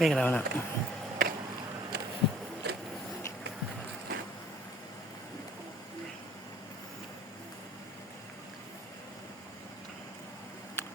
เมฆอะไรวะน่ะ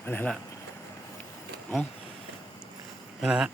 อะไรล่ะอ๋ออะไรละ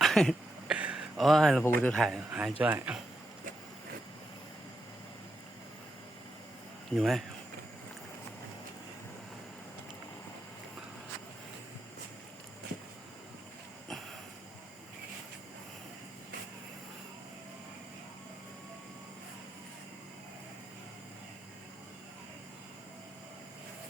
โอ้ยเราพวกกูจะถ่ายหายจ้วยอยู่ไหม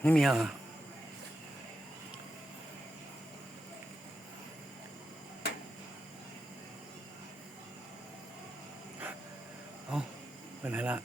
ไม่มีเหรอเอ้าเป็นไรละ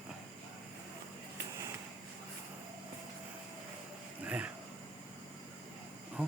ไหนอะเอ้า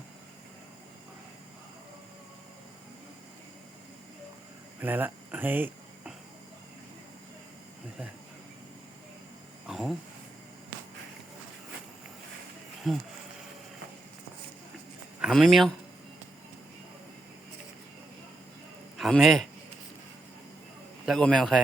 เป็นไรละเฮ้ยไม่ใช่เอ๋อ หาไม่เมียวหาไม่จักโอแมวใคร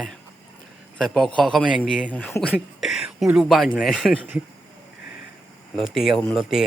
ใส่ปอกคอเข้ามาอย่างดีไม่รู้บ้านอยู่ไหนโรตีครับผมโรตี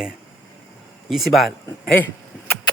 ยี่สิบบาท เฮ้ย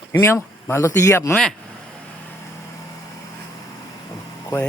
ไม่เมียวมาโรตีเยียบมาแม่โอ้ย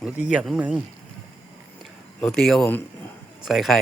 โรตีเหยียบนะมึงโรตีครับผม ใส่ไข่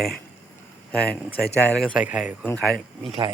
ใช่ใส่ใจแล้วก็ใส่ไข่ คนขายมีไข่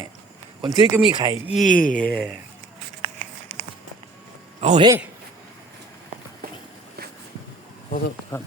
คนซื้อก็มีไข่ยี่เอาเฮ้ขอโทษครับ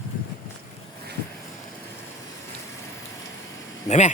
แม่แม่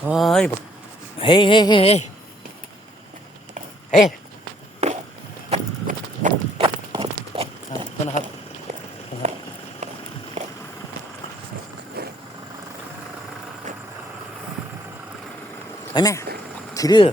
เฮ้ยเฮ้ยเฮ้ยเฮ้ยเฮ้ยเฮ้ยอะโทษนะครับ ไอ้แม่ขี้ดื้อ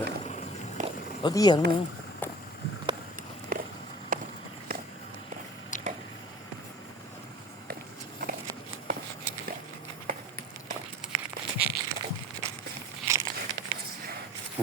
รถดีอย่างมึง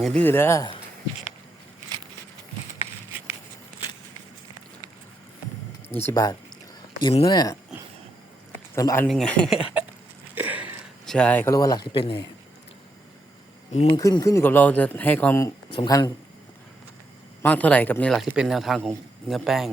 อย่าดื้อเด้อยี่สิบบาท อิ่มนะเนี่ยสำอันยังไง ใช่เขาเรียกว่าหลักที่เป็นไง มันขึ้นขึ้นอยู่กับเราจะให้ความสำคัญมากเท่าไหร่กับในหลักที่เป็นแนวทางของเนื้อแป้ง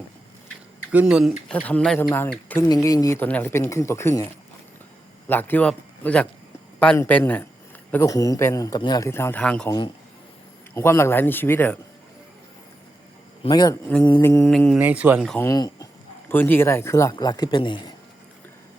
ขึ้นนวลถ้าทำได้ทำนานครึ่งหนึงก็ยังดีตัวแนวที่เป็นครึ่งต่อครึ่งอะหลักที่ว่ารู้จักปั้นเป็นอะแล้วก็หุงเป็นกับในหลักที่แนวทางของของความหลากหลายในชีวิตอะมันก็หนึ่งหนึ่งหนึ่งในส่วนของพื้นที่ก็ได้คือหลักหลักที่เป็นเนี่ย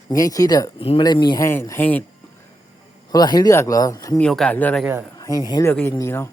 อย่างเงี้ยคิดอะมันไม่ได้มีให้ให้ เราให้เลือกเหรอถ้ามีโอกาสเลือกได้ก็ให้ให้เลือกก็ยังดีเนาะ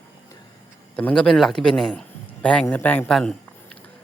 แต่มันก็เป็นหลักที่เป็นเนี่ยแป้งเนื้อแป้งปั้น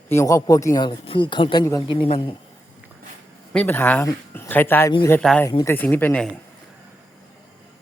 กินกับครอบครัวกินกับคือกันอยู่กันกินนี่มัน ไม่มีปัญหาใครตายไม่มีใครตาย มีแต่สิ่งที่เป็นเนี่ย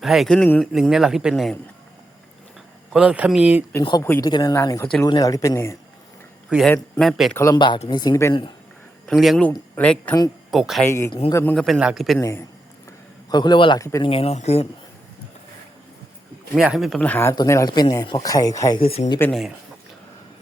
ใช่คือหนึ่งหนึ่งในหลักที่เป็นเนี่ยก็แล้วถ้ามีเป็นครอบครัวอยู่ด้วยกันนานๆเนี่ยเขาจะรู้ในหลักที่เป็นเนี่ยคืออย่าให้แม่เป็ดเขาลำบากในสิ่งที่เป็นทั้งเลี้ยงลูกเล็กทั้งกกไข่อีกมันก็มันก็เป็นหลักที่เป็นเนี่ย เขาเรียกว่าหลักที่เป็นยังไงเนาะคือไม่อยากให้มีปัญหาตัวในหลักที่เป็นไงเพราะไข่ไข่คือสิ่งที่เป็นไง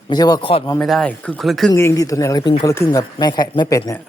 ไม่ใช่ว่าคลอดมาไม่ได้คือคนละครึ่งก็ยังดีตัวในหลักที่เป็นคนละครึ่งกับแม่ไข่แม่เป็ดเนี่ย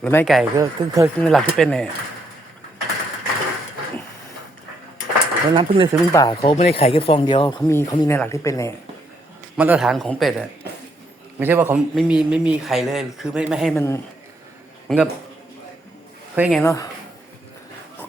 หรือแม่ไก่ก็คือในหลักที่เป็นไงแล้วน้ำพึ่งในสือพึ่งป่าเขาไม่ได้ไข่แค่ฟองเดียวเขามีเขามีในหลักที่เป็นไงมาตรฐานของเป็ดอะไม่ใช่ว่าเขาไม่มีไม่มีไข่เลย คือไม่ไม่ให้มันมันก็เพื่อไงเนาะ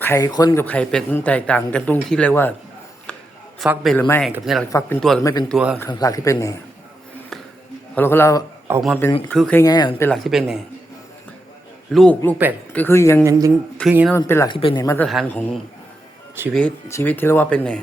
ไข่คนกับไข่เป็ดมันแตกต่างกันตรงที่เรียกว่า ฟักเป็นหรือไม่กับในหลักฟักเป็นตัวหรือไม่เป็นตัวหลักที่เป็นเนี่ยพอเราเราออกมาเป็นคือคือไงมันเป็นหลักที่เป็นเนี่ยลูกลูกเป็ดก็คือยังยังยังคืออย่างนี้นะมันเป็นหลักที่เป็นเนี่ยมาตรฐานของชีวิตชีวิตที่เรียกว่าเป็นเนี่ย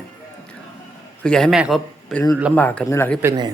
คืออย่าให้แม่เขาเป็นลำบากกับในหลักที่เป็นเนี่ย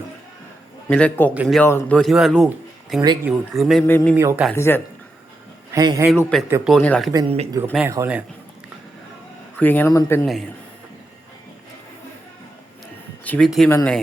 มีแต่กกอย่างเดียว โดยที่ว่าลูกยังเล็กอยู่คือไม่ไม่ไม่มีโอกาสที่จะให้ให้ลูกเป็ดเติบโตในหลักที่เป็นอยู่กับแม่เขาเนี่ย คืออย่างงั้นแล้วมันเป็นไงชีวิตที่มันไง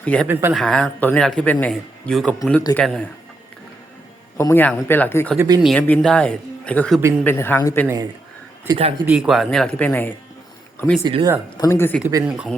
คืออย่าให้เป็นปัญหาตัวในหลักที่เป็นไงอยู่กับมนุษย์ด้วยกันนะเพราะบางอย่างมันเป็นหลักที่เขาจะบินหนีบินได้ แต่ก็คือบินเป็นทางที่เป็นไงทิศทางที่ดีกว่าในหลักที่เป็นในเขามีสิทธิ์เลือก เพราะนั่นคือสิทธิที่เป็นของ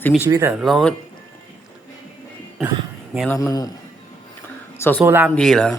สิ่งมีชีวิตอะเราไงเรามันโซโซล่ามดีเหรอ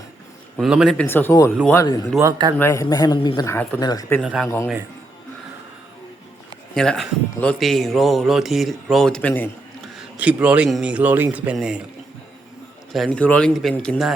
เราไม่ได้เป็นโซโซรั้วหรือรั้วกั้นไว้ไม่ให้มันมีปัญหาตัวในหลักเป็นทางของไงนี่แหละโรตีโรโรทีโรที่เป็นเอง keep rolling มี rolling ที่เป็นเองแต่นี่คือ rolling ที่เป็นกินได้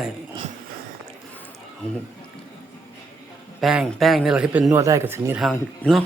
แป้งแป้งนี่เราที่เป็นนวดได้กับสิ่งในทางเนาะ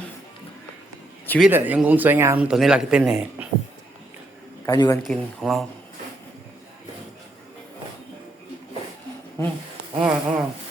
ชีวิตอะยังคงสวยงามตัวนี้เราที่เป็นแหนการอยู่การกินของเรา อืม 嗯嗯。